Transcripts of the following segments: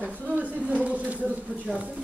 Так, судове засідання оголошується розпочатим.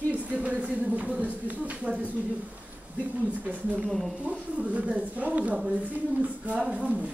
Київський апеляційний господарський суд в складі суддів Дикунська Смирнова Коршун розглядає справу за апеляційними скаргами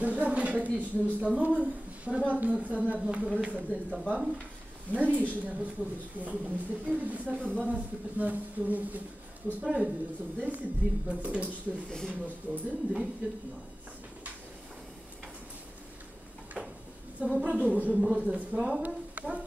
Державної іпотечної установи приватного акціонерного товариства Дельта Банк на рішення господарського суду міста Києва 10.12.15 року у справі 910 дріб 25 491 дріб 15. Це ми продовжуємо розгляд справи. Так?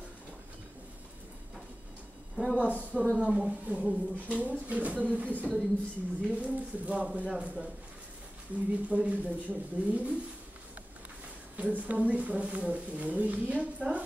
Права сторонам оголошувалась, представники сторін всі з'явилися, два апелянта і відповідач один. Представник прокуратури є, так?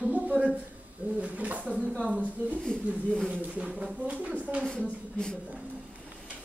Тому перед е, представниками сторін, які з'явилися у прокуратури, ставиться наступні питання.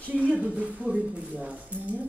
Чи є додаткові пояснення,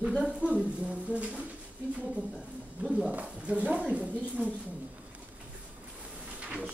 додаткові докази і клопотання? Будь ласка, державна іпотечна установа.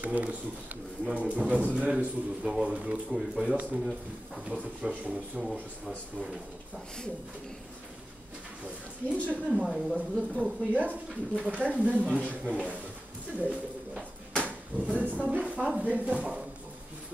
Шановний суд, нами до канцелярії суду здавали додаткові пояснення 21.07.16 року. Так, є. Інших немає у вас, додаткових пояснень і клопотань немає. Інших немає. Сідайте, будь ласка. Представник ФАБ Дельта Банк.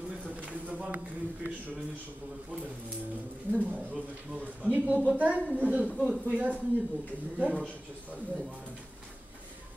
Представник Капітабан, крім тих, що раніше були подані, Немає. жодних нових Ні клопотань, ні додаткових пояснень, доказів. Ні, Так? ваша частина Так. немає.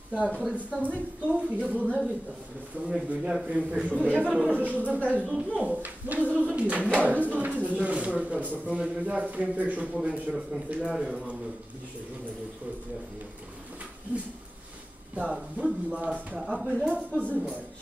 так, представник ТОВ Яблуневий так. Представник до я, крім тих, що... Ну, я перепрошую, що звертаюсь до одного, ну ви зрозуміли, Так, ми висловити це через що я представник до я, крім тих, що подані через канцелярію, нам більше жодних додаткових пояснень не потрібно. Так, будь ласка, апелят позивач.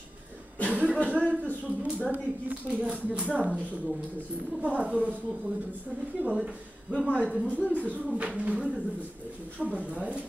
Ви бажаєте суду дати якісь пояснення в даному судовому засіданні? Ну, багато розслухали представників, але ви маєте можливість судом можливість забезпечити. Якщо бажаєте,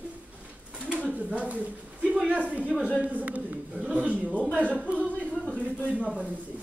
можете дати ті пояснення, які вважаєте за потрібне. Так, Зрозуміло, у межах позовних вимог відповідно апеляційно.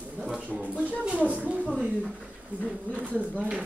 Хоча ми вас слухали, і ви це знаєте,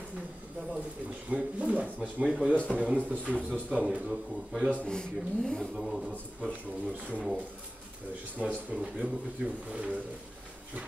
давали Значить, мої пояснення вони стосуються останніх додаткових пояснень, які ми здавали 21.07.16 року. Я би хотів, е, щоб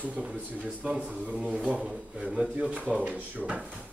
суд апеляційної станції звернув увагу е, на ті обставини, що,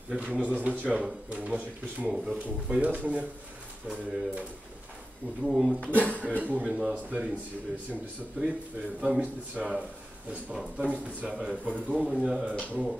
як вже ми зазначали в наших письмових додаткових поясненнях, е, у другому е, томі на сторінці е, 73 е, там міститься е, справа, там міститься е, повідомлення е, про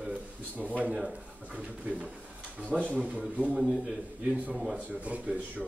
е, існування акредитиву. В зазначеному повідомленні е, є інформація про те, що е,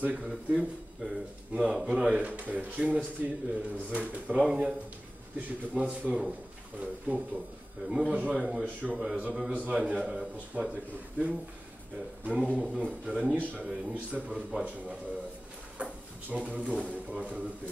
цей е, набирає е, чинності е, з травня 2015 року. Е, Тобто е, ми вважаємо, що е, зобов'язання е, по сплаті кредитиву е, не могло виникнути раніше, е, ніж це передбачено е, в самому повідомленні про акредитив.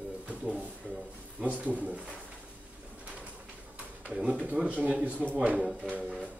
Е, Потім е, наступне. Е, На підтвердження існування е,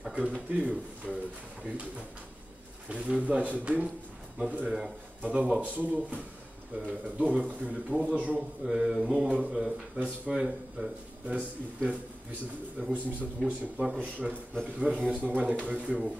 акредитивів е, відповідач один е, надавав суду е, договір купівлі-продажу е, номер СФ СІТ 88, також на підтвердження існування кредитиву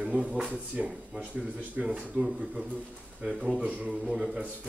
е, 027 на 414 довідку продажу номер СФ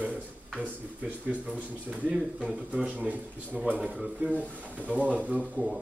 СІТ 489 та на підтвердження існування кредитиву надавалась додаткова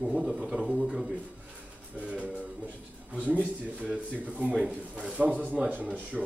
угода про торговий кредит. У змісті е, цих документів е, там зазначено, що е,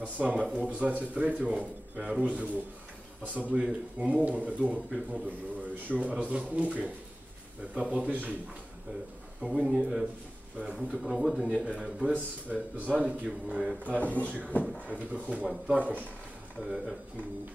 а саме у абзаці 3 розділу особливі умови договору перепродажу, що розрахунки та платежі повинні бути проведені без заліків та інших відрахувань. Також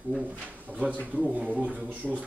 у абзаці 2 розділу 6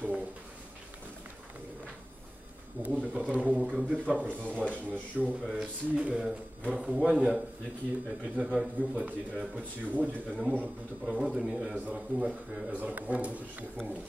угоди про торговий кредит також зазначено, що е, всі е, вирахування, які е, підлягають виплаті по цій угоді, не можуть бути проведені за рахунок зарахувань внутрішніх умов.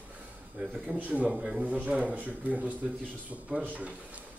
Таким чином, ми вважаємо, що відповідно до статті 601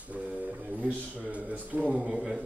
е, між сторонами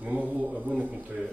не могло виникнути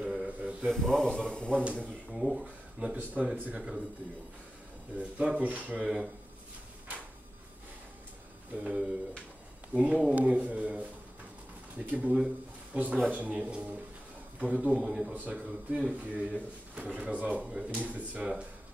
те право зарахування внутрішніх умов на підставі цих акредитивів. Також умовами, е, які були позначені у повідомленні про цей кредитив, які, як я вже казав, е, міститься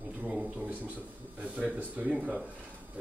у другому томі 73 сторінка.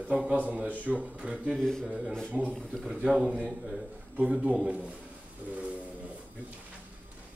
Е, Там вказано, що кредитиві е, можуть бути пред'явлені е, повідомлення. Е, від-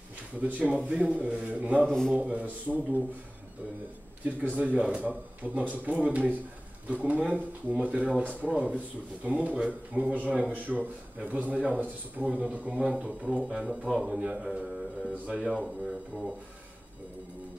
значить, Подачем один е, надано е, суду е, тільки заяви, однак супровідний документ у матеріалах справи відсутній. Тому е, ми вважаємо, що е, без наявності супровідного документу про е, направлення е, е, заяв е, про ем,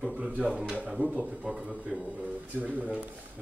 про пред'явлення е, виплати по акредитиву, е, ці е,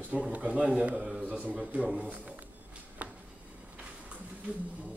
строки виконання е, за цим колективом не настав.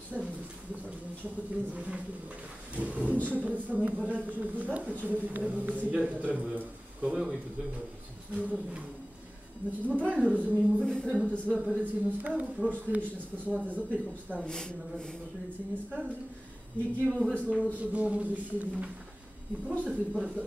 Все, що хотіли звернути увагу. Інший представник бажаєте щось додати, чи ви підтримуєте Я підтримую колегу і підтримую. Ну. Значить, ми правильно розуміємо, ви підтримуєте свою апеляційну скаргу, просите рішення скасувати за тих обставин, які наведені в апеляційній скарзі, які ви висловили в судовому засіданні, і просите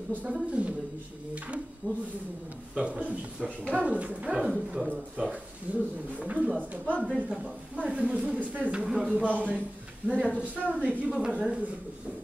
постановити нове рішення, які будуть задоволені. Так, прошу. Правильно це? Правильно Так, доповіла? так. Зрозуміло. Будь ласка, пан Дельта Банк. Маєте можливість теж звернути увагу на, на ряд обставин, які ви вважаєте за потрібне.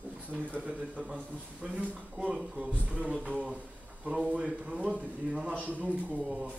Представник АПД Табан Степанюк. Коротко з приводу правової природи і на нашу думку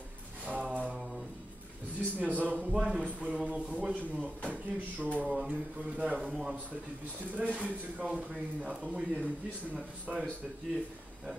здійснення зарахування оспорюваного правочину таким, що не відповідає вимогам статті 203 ЦК України, а тому є недійсним на підставі статті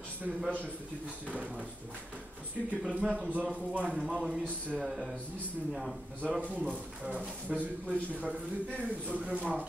частини 1 статті 215. Оскільки предметом зарахування мало місце е, здійснення за рахунок е, безвідкличних акредитивів, зокрема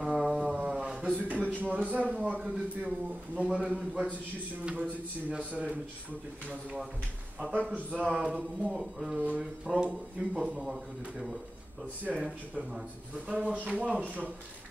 е, безвідкличного резервного акредитиву, номери 026 і 027, я середнє число тільки називати, а також за допомогою про імпортного акредитиву CIM 14. Звертаю вашу увагу, що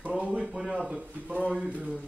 правовий порядок і правовий е,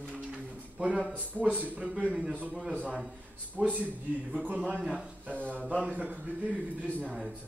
поряд, спосіб припинення зобов'язань, спосіб дії, виконання е, даних акредитивів відрізняється.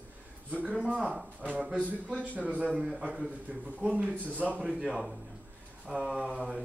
Зокрема, е, безвідкличний резервний акредитив виконується за пред'явленням, е,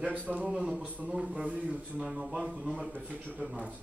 як встановлено постановою правління Національного банку номер 514.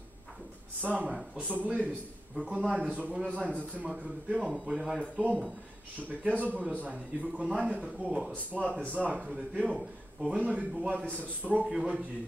Саме особливість виконання зобов'язань за цими акредитивами полягає в тому, що таке зобов'язання і виконання такого сплати за акредитивом повинно відбуватися в строк його дії.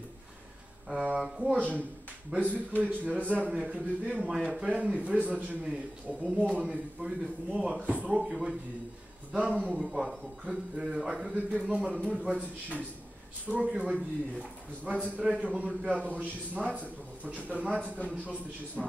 Е, Кожен безвідкличний резервний акредитив має певний визначений, обумовлений в відповідних умовах строк його дії. В даному випадку е, акредитив номер 026, строк його дії з 23.05.16 по 14.06.16.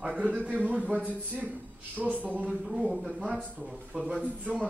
Акредитив 027 з 6.02.15 по 27.02.15.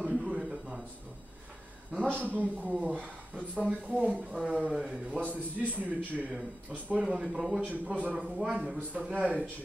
На нашу думку, представником, е, власне, здійснюючи оспорюваний правочин про зарахування, виставляючи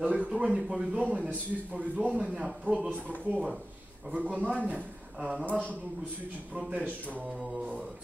електронні повідомлення, світ повідомлення про дострокове виконання, е, на нашу думку, свідчить про те, що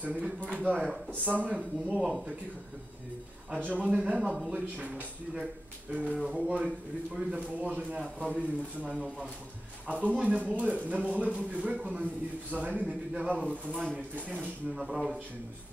це не відповідає самим умовам таких акредитивів, адже вони не набули чинності, як е, говорить відповідне положення правління Національного банку а тому й не були, не могли бути виконані і взагалі не підлягали виконанню такими, що не набрали чинності.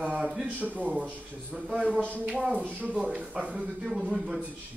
Е, Більше того, звертаю вашу увагу щодо акредитиву 026.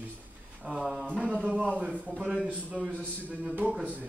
Е, Ми надавали в попередні судові засідання докази,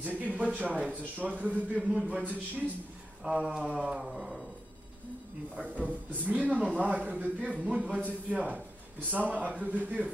з яких бачається, що акредитив 026 а, а, змінено на акредитив 025. І саме акредитив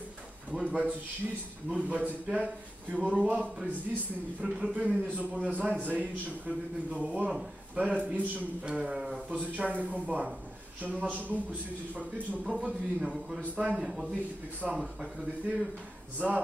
026, 025 фігурував при здійсненні при припиненні зобов'язань за іншим кредитним договором перед іншим е, позичальником банку, що на нашу думку свідчить фактично про подвійне використання одних і тих самих акредитивів за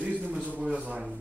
е, різними зобов'язаннями.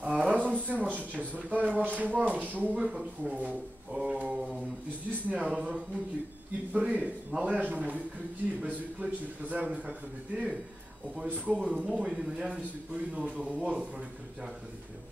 А разом з цим, ваша честь, звертаю вашу увагу, що у випадку здійснення розрахунків і при належному відкритті безвідкличних резервних акредитивів обов'язковою умовою є наявність відповідного договору про відкриття акредитиву.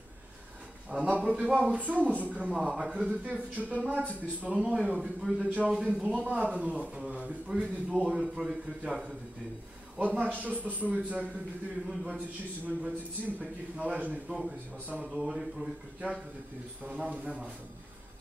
На противагу цьому, зокрема, акредитив 14 стороною відповідача 1 було надано е, відповідний договір про відкриття акредитивів. Однак, що стосується акредитивів 026 і 027, таких належних доказів, а саме договорів про відкриття акредитивів, сторонам не надано.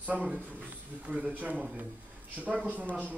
Саме відповідачем 1. Що також, на нашу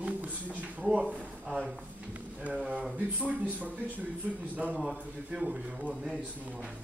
думку, свідчить про е, відсутність, фактичну відсутність даного акредитиву і його неіснування.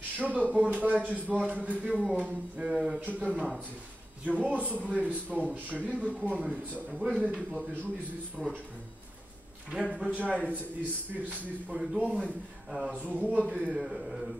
Щодо, повертаючись до акредитиву е, 14, його особливість в тому, що він виконується у вигляді платежу із відстрочкою. Як вбачається із тих слів повідомлень, е, з угоди, е,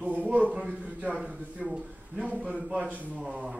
договору про відкриття акредитиву, в ньому передбачено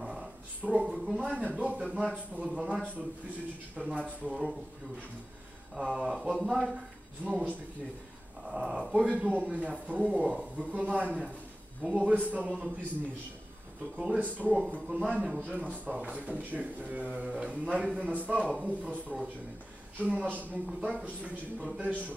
строк виконання до 15.12.2014 року включно. Однак, знову ж таки, повідомлення про виконання було виставлено пізніше. Тобто, коли строк виконання вже настав, закінчив, е, навіть не настав, а був прострочений. Що, на нашу думку, також свідчить про те, що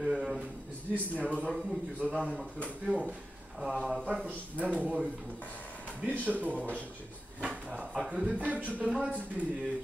е, здійснення розрахунків за даним акредитивом також не могло відбутися. Більше того, ваша честь, акредитив 14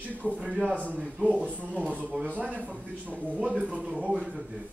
чітко прив'язаний до основного зобов'язання, фактично угоди про торговий кредит.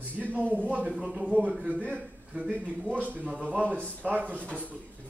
Згідно угоди про торговий кредит, кредитні кошти надавались також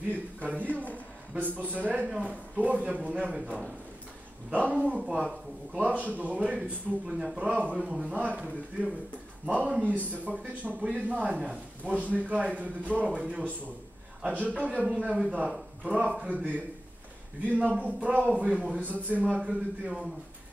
від Каргілу безпосередньо ТОВ Яблуневий дар. В даному випадку, уклавши договори відступлення прав вимоги на акредитиви, мало місце фактично поєднання боржника і кредитора в одній особі. Адже ТОВ Яблуневий дар брав кредит, він набув право вимоги за цими акредитивами,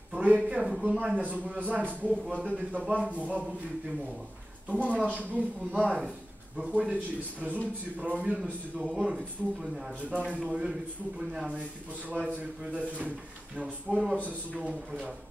про яке виконання зобов'язань з боку АТ Дельтабанк могла бути йти мова. Тому, на нашу думку, навіть виходячи із презумпції правомірності договору відступлення, адже даний договір відступлення, на який посилається відповідач, він не оспорювався в судовому порядку.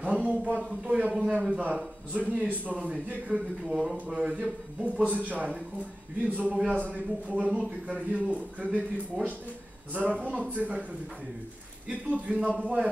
В даному випадку той яблуневий дар з однієї сторони є кредитором, е, є, був позичальником, він зобов'язаний був повернути Каргілу кредитні кошти за рахунок цих акредитивів. І тут він набуває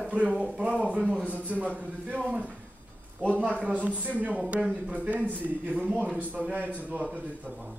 право вимоги за цими акредитивами, однак разом з цим в нього певні претензії і вимоги виставляються до АТ Дельтабанк.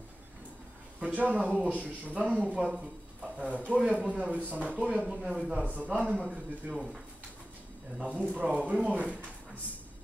Хоча наголошую, що в даному випадку е, той яблуневий, саме той яблуневий дар за даним акредитивом набув право вимоги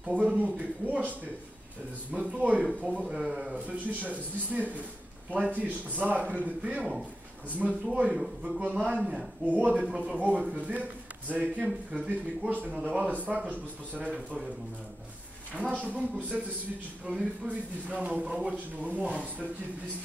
повернути кошти е, з метою, е, точніше, здійснити платіж за акредитивом з метою виконання угоди про торговий кредит, за яким кредитні кошти надавались також безпосередньо яблуневий дар. На нашу думку, все це свідчить про невідповідність даного правочину вимогам статті 200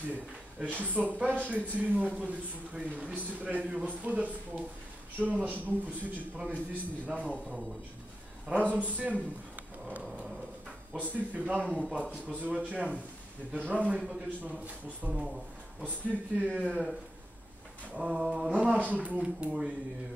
е, 601 Цивільного кодексу України, 203 Господарського, що, на нашу думку, свідчить про недійсність даного правочину. Разом з цим, е, оскільки в даному випадку позивачем є державна іпотечна установа, оскільки, е, на нашу думку, і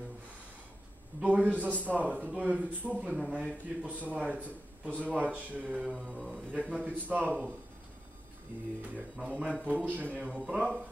договір застави та договір відступлення, на який посилається позивач е, як на підставу і як на момент порушення його прав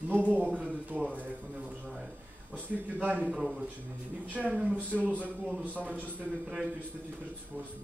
нового кредитора, як вони вважають, оскільки дані правочини є нікчемними в силу закону, саме частини 3 статті 38.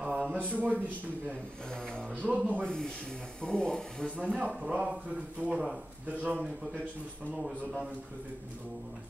А на сьогоднішній день е, жодного рішення про визнання прав кредитора державної іпотечної установи за даним кредитним договором,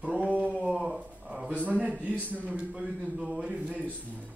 про визнання дійсними відповідних договорів не існує.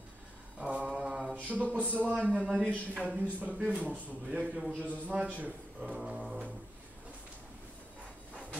Щодо посилання на рішення адміністративного суду, як я вже зазначив, е,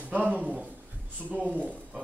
в даному судовому е,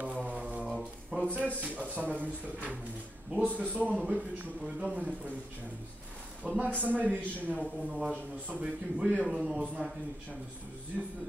процесі, а саме адміністративному, було скасовано виключно повідомлення про нікчемність. Однак саме рішення уповноваженої особи, яким виявлено ознаки нікчемності,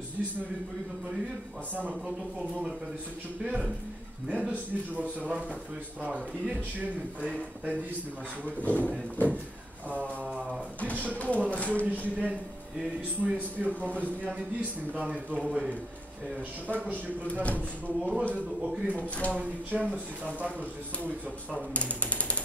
здійснює відповідну перевірку, а саме протокол номер 54 не досліджувався в рамках тої справи і є чинним та, та дійсним на сьогоднішній день. А, більше того, на сьогоднішній день е, існує спір про визнання недійсним даних договорів, е, що також є предметом судового розгляду, окрім обставин нікчемності, там також з'ясовуються обставини недійсності.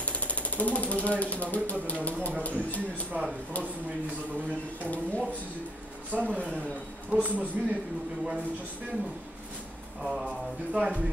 Тому, зважаючи на викладене вимоги апеляційної скарги, просимо її задовольнити в повному обсязі. Саме е, просимо змінити мотивувальну частину. Детальні,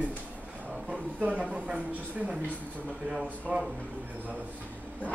детальна прохальна частина міститься в матеріалах справи, не буду я зараз. Так,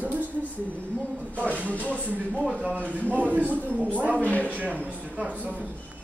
залишити силі, відмовити. Так, ми просимо відмовити, але відмовити з Мотивування. обставин нікчемності. Так, саме,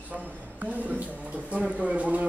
саме так. Представник той вони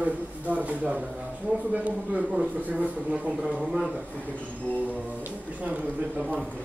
дар далі. Шановний суд, я побудую коротко цей виступ на контраргументах, тільки тут було. Ну, вже з Дельтабанку,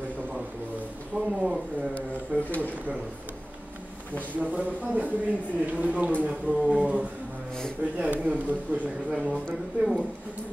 Дельтабанку. Стосовно е, 14. Значить, На передостанній сторінці повідомлення про е, відкриття зміни до спрощення резервного кредитиву.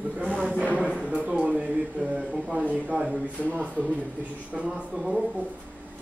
Зокрема, цей лист датований від е, компанії Кальго 18 грудня 2014 року.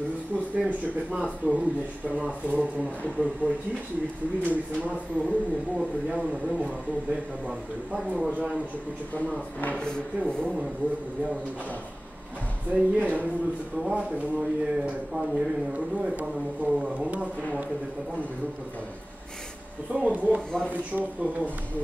У зв'язку з тим, що 15 грудня 2014 року наступив платіж і відповідно 18 грудня було пред'явлена вимога до Дельта банку. І так ми вважаємо, що по 14 кредитиву вимоги були пред'явлені час. Це є, я не буду цитувати, воно є пані Іриною Рудою, паном Миколою Гуна, тому Дельта банк і група Стосовно двох 26-го і,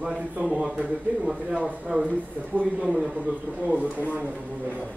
27-го акредитиву в матеріалах справи міститься повідомлення про дострокове виконання зобов'язань.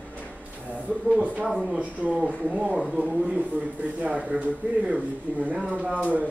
Е, Тут було сказано, що в умовах договорів про відкриття акредитивів, які ми не надали, е,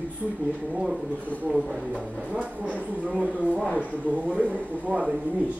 відсутні умови про дострокове пред'явлення. Однак прошу суд звернути увагу, що договори укладені між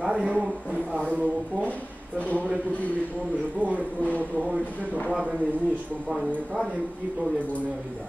Каргілом і Агроновоком. Це договори купівлі продажу, договір про торговий кредит укладений між компанією Каргіл і Тов'я Бонеовіда.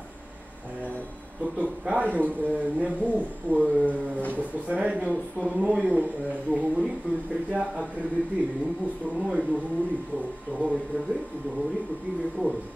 Тобто Каргіл е, не був е, безпосередньо стороною е, договорів про відкриття акредитивів. Він був стороною договорів про торговий кредит і договорів купівлі продажу.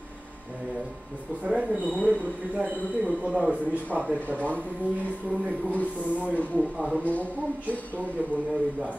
Е, Безпосередньо договори про відкриття акредитивів викладалися між ПАТ та банк однієї сторони, другою стороною був агромолоком чи Тов'я Бонеовий Дар.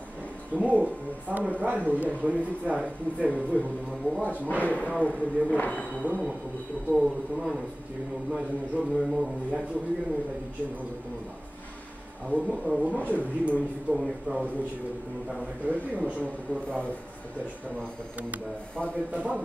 Тому е, саме Каргіл, як бенефіціар кінцевої вигоди набувач, має право пред'явити таку вимогу про дострокове виконання, оскільки він не обмежений жодною нормою як договірної, так і чинного законодавства. А е, водночас, згідно уніфікованих прав злочинів документарних кредитів, на що ми покладали стаття 14 пункт Б, ПАД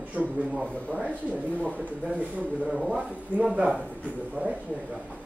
якщо б він мав заперечення, він мав п'ятиденний срок відреагувати і надати такі заперечення Каргілу.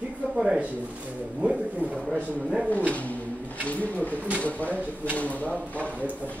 Тих заперечень е, ми такими запереченнями не володіємо. Відповідно, таких заперечень не надав ПАД Банк.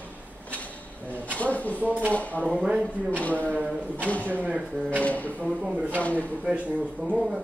Тепер стосовно аргументів, е, озвучених е, представником державної іпотечної установи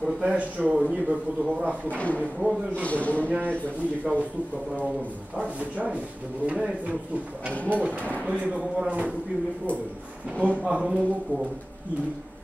про те, що ніби по договорах купівлі продажу забороняється будь-яка уступка правовина. Так, звичайно, забороняється уступка, але знову ж хто є договорами купівлі продажу, то агромолоком і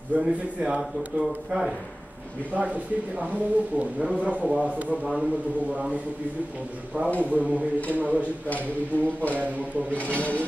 бенефіціар, тобто кар'єр. І так, оскільки агромолоко не розрахувався за даними договорами купівлі продажу, право вимоги, яке належить кар'єру, було передано, то відмінили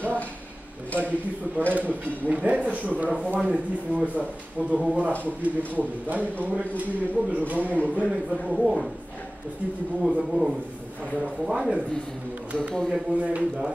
так. Які суперечності не йдеться, що зарахування здійснювалося по договорах купівлі продажу. Дані договори купівлі продажу за ними виник заборгованість, оскільки було заборонено. А зарахування здійснювало Верхов'я Буневі, да,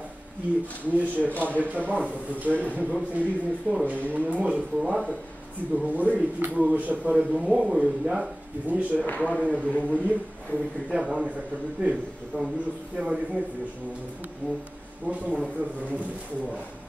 і між ПАД та банк. Тобто це зовсім різні сторони. Воно не може впливати ці договори, які були лише передумовою для пізніше укладення договорів про відкриття даних акредитивів. Тобто там дуже суттєва різниця, якщо ми тому просимо на це звернути увагу.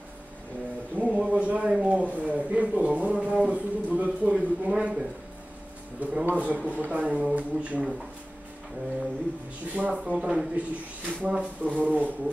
Е, Тому ми вважаємо, е, крім того, ми надали суду додаткові документи, зокрема вже по питанням на озвученні е, від 16 травня 2016 року.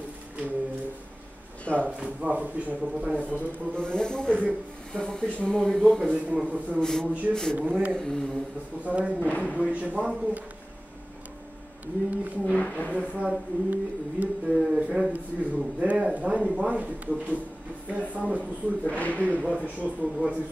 Так, два фактично клопотання про подання доказів. Це фактично нові докази, які ми просили долучити. Вони безпосередньо від Deutsche Bank, є їхній адресат, і від Credit Suisse Group, де дані банки, тобто саме стосується кредитів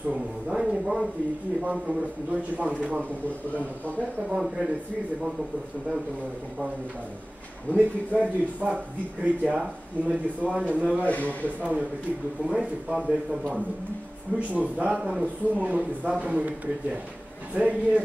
26-27. Дані банки, які банком Deutsche Bank є банком кореспондентом Пандекта Банк, Credit Suisse є банком кореспондентом компанії Італії. Вони підтверджують факт відкриття і надіслання належного представлення таких документів та Дельта Банку, включно з датами, сумами і з датами відкриття. Це є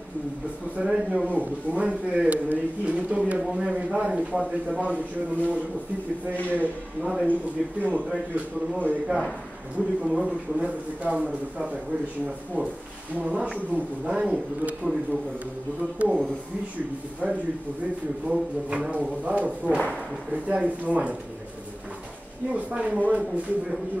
безпосередньо ну, документи, на які ні то є волневий дар, ні Дельта Банк, очевидно, не може, оскільки це є надані об'єктивно третьою стороною, яка в будь-якому випадку не зацікавлена в результатах вирішення спору. Тому, на нашу думку, дані додаткові докази додатково засвідчують і підтверджують позицію того яблуневого дару про відкриття існування таких акредитів. І останній момент, на який би я хотів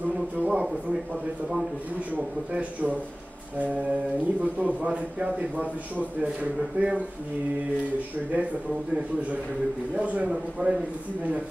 звернути увагу, представник Падриця банку озвучував про те, що е, нібито 25-26 акредитив і що йдеться про один і той же акредитив. Я вже на попередніх засіданнях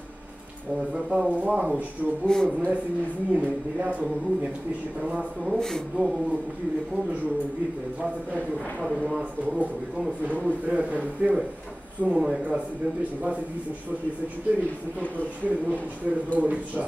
е, звертав увагу, що були внесені зміни 9 грудня 2013 року до договору купівлі продажу від 23 листопада 2012 року, в якому фігурують три акредитиви. Сумами якраз ідентичні 28 654 844 94 доларів США.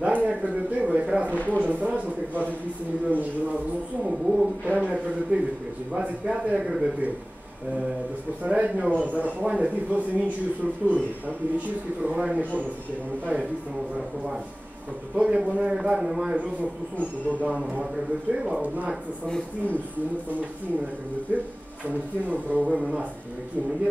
Дані акредитиви якраз на кожен на тих 28 мільйонів названу суму, був окремий акредитив відкритий. 25-й акредитив е, безпосередньо зарахування з них зовсім іншою структурою. Там і Лічівський торговельний кодекс, який пам'ятає дійсного зарахування. Тобто той абоневий дар не має жодного стосунку до даного акредитива, однак це самостійні суми, самостійний акредитив самостійними правовими наслідками, які не є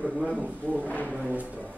предметом спору подання справ.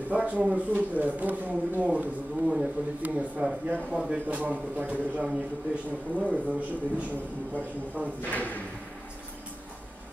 І так, шановний суд, е, просимо відмовити задоволення апеляційних скарг як ПАД Дельта банку, так і державні іпотечні установи, залишити рішення суду першої інстанції.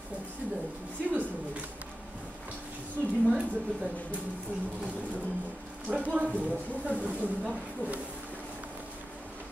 Так, сідайте. Всі висловилися? Судді мають запитання до? Прокуратура, слухай представника прокуратури.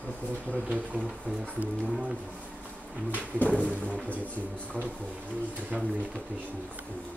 Прокуратури додаткових пояснень немає. Ми підтримуємо апеляційну скаргу державної іпотечної установи.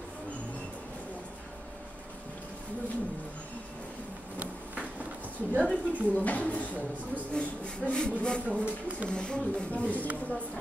Суддя не почула, не ще раз. Ви слиш- Скажіть, будь ласка, голосніше, на що ви зверталися? Будь ласка,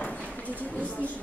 підійдіть голосніше.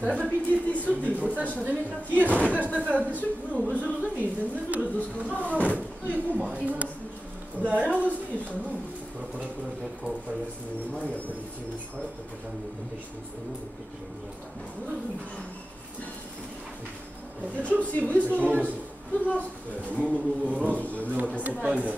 Треба підійти сюди, бо це ж така ж така ну ви ж розумієте, не дуже досконала, ну і І кумає. Да, я голосніше, ну. Прокуратура додаткового пояснення немає, апеляційну скаргу державної іпотечної установи підтримує. Якщо всі суд, будь ласка. е, Ми минулого разу заявляли клопотання.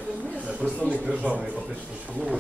Е, Представник державної іпотечної установи.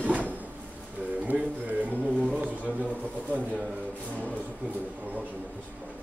е, Ми минулого разу заявляли клопотання про зупинення провадження по справі.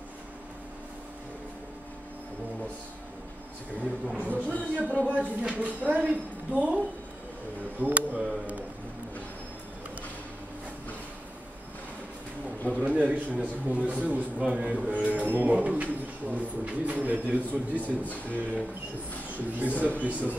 Тому у нас цікаві відомо Зупинення провадження по справі до до е, набрання рішення законної сили у справі е, номер 910 е, 60 52.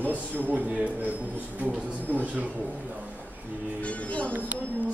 У нас сьогодні е, було судове засідання чергове. І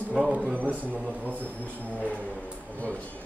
справа перенесена на 28 вересня.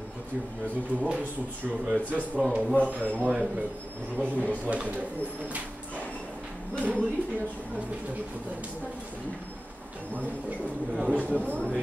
Я б хотів е, звернути увагу суд, що е, ця справа вона е, має дуже важливе значення. Ви говорите, я шукаю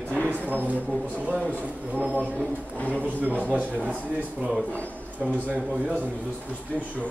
тієї справи, на яку ми посилаємося, вона має дуже важливе значення для цієї справи. Там не взаємопов'язані в зв'язку з тим, що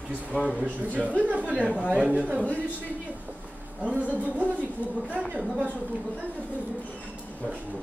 такі справи вирішуються. Ви наполягаєте на вирішенні, але не задоволені клопотання, на ваше клопотання про. Так, що ми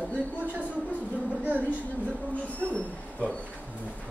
А до якого часу опису набрання рішенням законної сили? Так.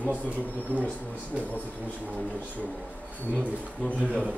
У нас це вже буде друге засідання 28.07. Ну, ну, вже рядом.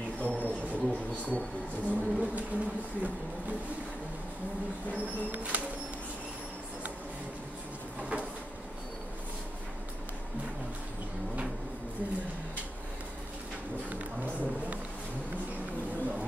І там у нас вже подовжили сроки. Це Ну, зробили. роботи, що не дійсно. Ну, дійсно.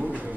Ми вже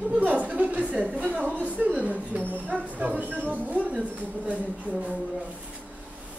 Ну, будь ласка, ви присядьте. Ви наголосили на цьому, так? Ставиться на обговорення це клопотання вчора. разу.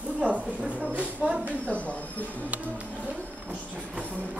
Будь ласка, представник ПАД Дельтабанк. Ваша честь, представник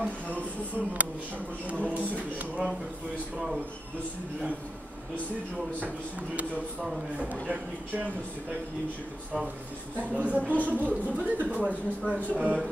На розсусульно лише хочу наголосити, що в рамках тої справи досліджують, досліджувалися, досліджуються обставини як нікчемності, так і інші підстави дійсно Так ви за те, щоб зупинити провадження справи, чи Е.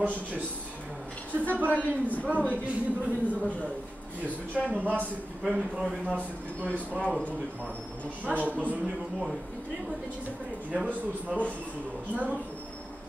Ваша честь, е, Чи це паралельні справи, які одні другі не заважають? ні, звичайно, наслідки, певні правові наслідки тої справи будуть мати, тому Ваша що думка? позовні вимоги. Підтримуєте чи заперечуєте? Я висловився на розсуд суду ваш. На руку.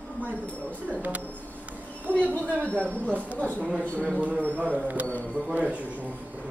Ви маєте право. Сідайте, будь ласка. Повія Блудевий дар, будь ласка, ваше Основне, що я вони заперечую, що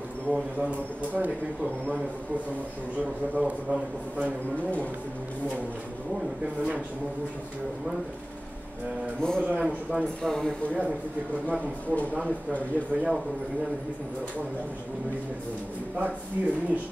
задоволення даного клопотання. Крім того, в мене записано, що вже розглядалося дане клопотання в минулому, засіданні відмовлено задоволення. Тим не менше, ми озвучимо свої аргументи. Е, Ми вважаємо, що дані справи не пов'язані, тільки предметом спору в даній справі є заява про визнання недійсним зарахування міжнародних вимог. І так, спір між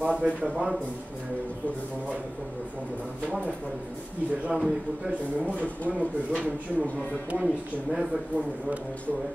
ПАД Дельтабанком, е, особи повноважної особи фонду гарантування вкладів і державною іпотечою не може вплинути жодним чином на законність чи незаконність, залежно від того, як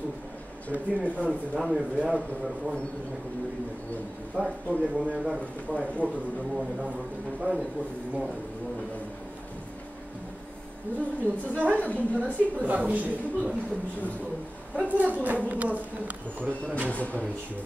суд. Працівний станції даної заяви про зарахування внутрішніх однорідних вимог. Так, хто як вони так виступає проти задоволення даного клопотання, проти відмови задоволення даного. Зрозуміло. Це загальна думка на всіх які будуть ніхто більше висловити. Прокуратура, будь ласка. Прокуратура не заперечує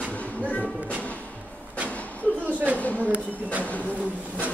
залишається на речі кімнати до вуличного.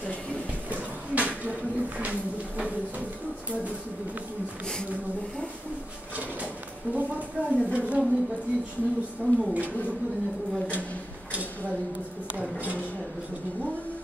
Так, і апеляційний господарський суд складе суду Бісунського смирного кошту. Клопотання Державної іпотечної установи про зупинення провадження справі безпосередньо залишає задоволення.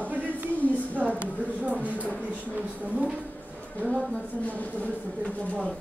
Апеляційні скарги Державної іпотечної установи приватного акціонерного товариства «Дельтабанк»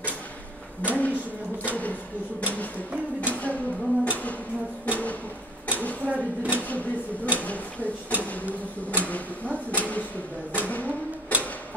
на рішення господарського суду міста Києва від 10.12.15 року у справі 910 до 25 491 15 залишити без задоволення,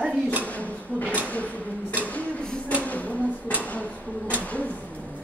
а рішення господарського суду міста Києва від 10.12.15 року без зміни.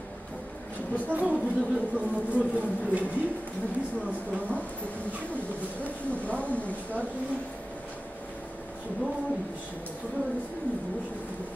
Постанова буде виготовлена протягом трьох діб, надіслана сторона, таким чином забезпечено право на оскарження судового рішення. Судове засідання було 6